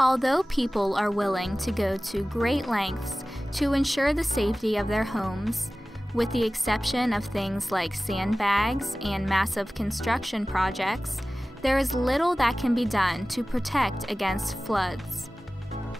Although people are willing to go to great lengths to ensure the safety of their homes, with the exception of things like sandbags and massive construction projects, there is little that can be done to protect against floods.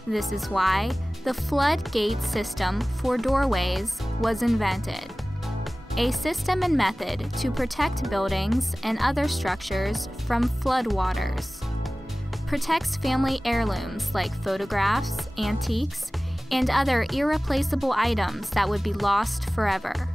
This is why the floodgate system for doorways was invented. A system and method to protect buildings and other structures from floodwaters. Protects family heirlooms like photographs, antiques, and other irreplaceable items that would be lost forever.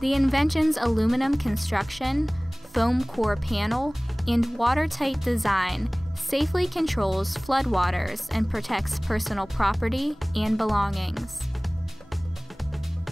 The invention's aluminum construction, foam core panel, and watertight design safely controls floodwaters and protects personal property and belongings.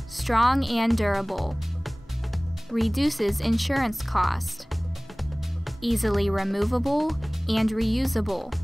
Strong and durable. Reduces insurance cost. Easily removable and reusable.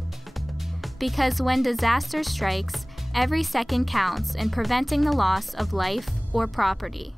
Because when disaster strikes, every second counts in preventing the loss of life or property.